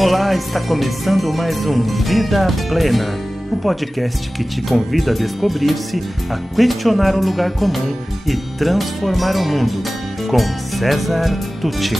Olá, está começando mais um Vida Plena, o podcast que te convida a descobrir-se, a questionar o lugar comum e transformar o mundo, com César Tucci.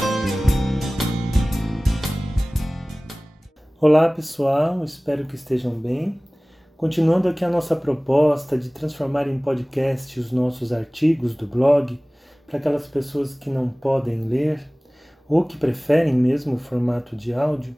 Olá pessoal, espero que estejam bem. Continuando aqui a nossa proposta de transformar em podcast os nossos artigos do blog para aquelas pessoas que não podem ler ou que preferem mesmo o formato de áudio,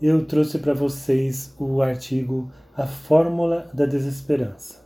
eu trouxe para vocês o artigo A Fórmula da Desesperança.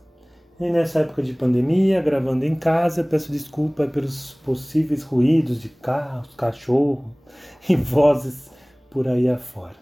E nessa época de pandemia, gravando em casa, peço desculpa pelos possíveis ruídos de carros, cachorro e vozes por aí afora.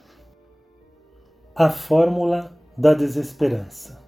A Fórmula da Desesperança.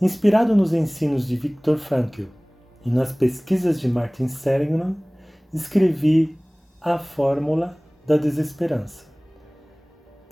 Inspirado nos ensinos de Viktor Frankl e nas pesquisas de Martin Seligman, escrevi A Fórmula da Desesperança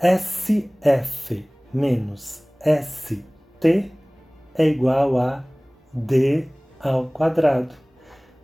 SF menos ST é igual a D ao quadrado.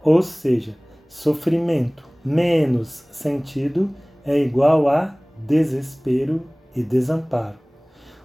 Ou seja, sofrimento menos sentido é igual a desespero e desamparo.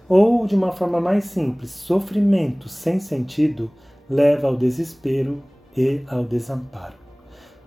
Ou, de uma forma mais simples, sofrimento sem sentido leva ao desespero e ao desamparo.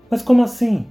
Mas como assim?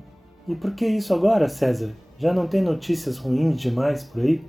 E por que isso agora, César? Já não tem notícias ruins demais por aí?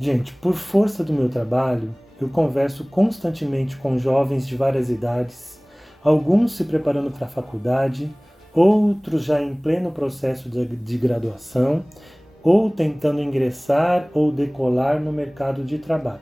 Gente, por força do meu trabalho, eu converso constantemente com jovens de várias idades, alguns se preparando para a faculdade, outros já em pleno processo de, de graduação, ou tentando ingressar ou decolar no mercado de trabalho.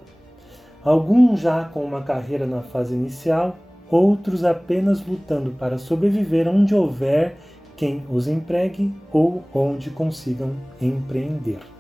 Alguns já com uma carreira na fase inicial, outros apenas lutando para sobreviver onde houver quem os empregue ou onde consigam empreender.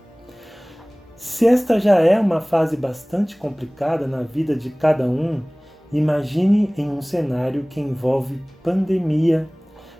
Se esta já é uma fase bastante complicada na vida de cada um, imagine em um cenário que envolve pandemia,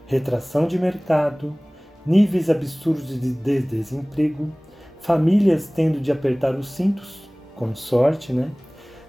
retração de mercado, níveis absurdos de desemprego, famílias tendo de apertar os cintos, com sorte, né?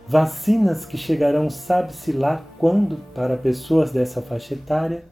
Vacinas que chegarão sabe-se lá quando para pessoas dessa faixa etária,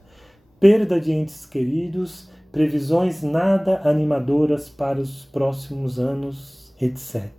perda de entes queridos, previsões nada animadoras para os próximos anos etc.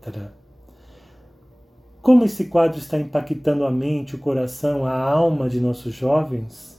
Como esse quadro está impactando a mente, o coração, a alma de nossos jovens?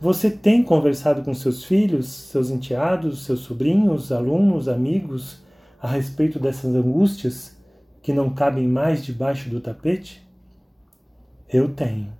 Você tem conversado com seus filhos, seus enteados, seus sobrinhos, alunos, amigos a respeito dessas angústias que não cabem mais debaixo do tapete? Eu tenho.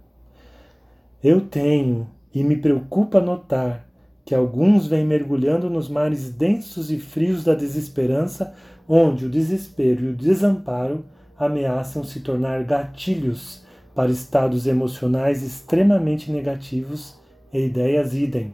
Eu tenho e me preocupa notar que alguns vêm mergulhando nos mares densos e frios da desesperança onde o desespero e o desamparo ameaçam se tornar gatilhos para estados emocionais extremamente negativos e ideias idem.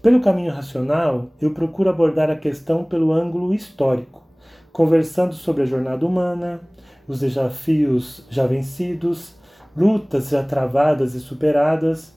Pelo caminho racional, eu procuro abordar a questão pelo ângulo histórico, conversando sobre a jornada humana, os desafios já vencidos, lutas já travadas e superadas,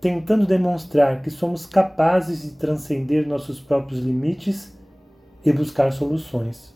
tentando demonstrar que somos capazes de transcender nossos próprios limites e buscar soluções.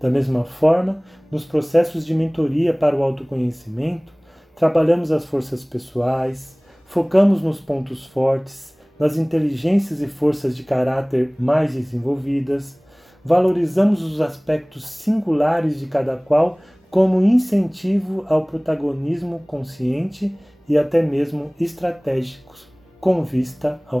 Da mesma forma, nos processos de mentoria para o autoconhecimento, trabalhamos as forças pessoais, focamos nos pontos fortes, nas inteligências e forças de caráter mais desenvolvidas, valorizamos os aspectos singulares de cada qual como incentivo ao protagonismo consciente e até mesmo estratégicos com vista ao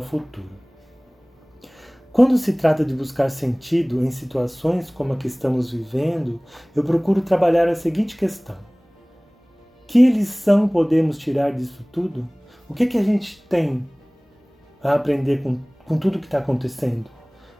futuro. Quando se trata de buscar sentido em situações como a que estamos vivendo, eu procuro trabalhar a seguinte questão: que lição podemos tirar disso tudo? O que, que a gente tem a aprender com, com tudo que está acontecendo?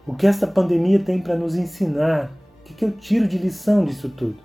O que essa pandemia tem para nos ensinar? O que, que eu tiro de lição disso tudo?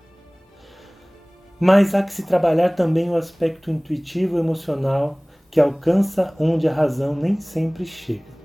Mas há que se trabalhar também o aspecto intuitivo emocional que alcança onde a razão nem sempre chega.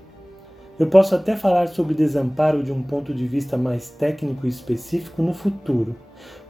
Eu posso até falar sobre desamparo de um ponto de vista mais técnico e específico no futuro,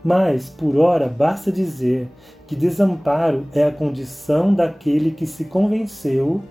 mas, por ora, basta dizer que desamparo é a condição daquele que se convenceu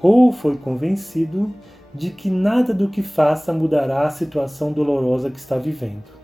ou foi convencido de que nada do que faça mudará a situação dolorosa que está vivendo.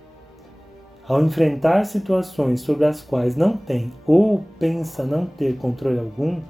Ao enfrentar situações sobre as quais não tem ou pensa não ter controle algum,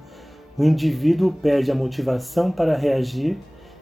o indivíduo perde a motivação para reagir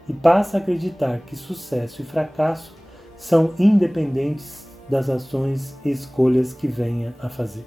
e passa a acreditar que sucesso e fracasso são independentes das ações e escolhas que venha a fazer.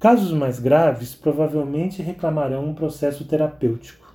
Casos mais graves provavelmente reclamarão um processo terapêutico,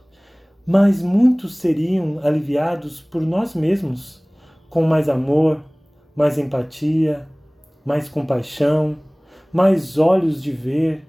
mas muitos seriam aliviados por nós mesmos, com mais amor, mais empatia, mais compaixão, mais olhos de ver,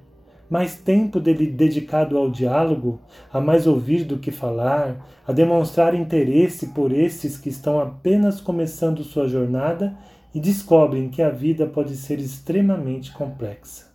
mais tempo dele dedicado ao diálogo, a mais ouvir do que falar, a demonstrar interesse por esses que estão apenas começando sua jornada e descobrem que a vida pode ser extremamente complexa.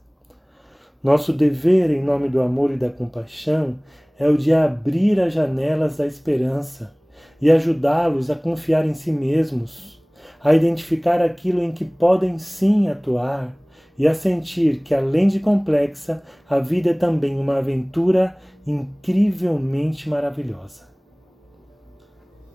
Nosso dever em nome do amor e da compaixão é o de abrir as janelas da esperança e ajudá-los a confiar em si mesmos, a identificar aquilo em que podem sim atuar e a sentir que, além de complexa, a vida é também uma aventura incrivelmente maravilhosa.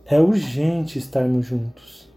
É urgente estarmos juntos.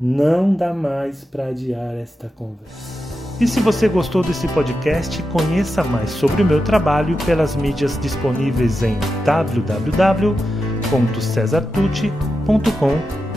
Não dá mais para adiar esta conversa. E se você gostou desse podcast, conheça mais sobre o meu trabalho pelas mídias disponíveis em www.cesartucci.com.br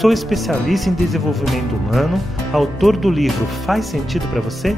Sou especialista em desenvolvimento humano, autor do livro Faz Sentido para Você,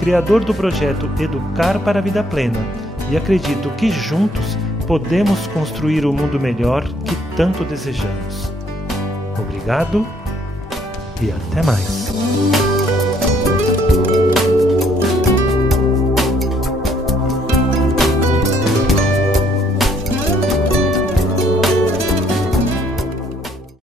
criador do projeto Educar para a Vida Plena e acredito que juntos podemos construir o mundo melhor que tanto desejamos. Obrigado e até mais.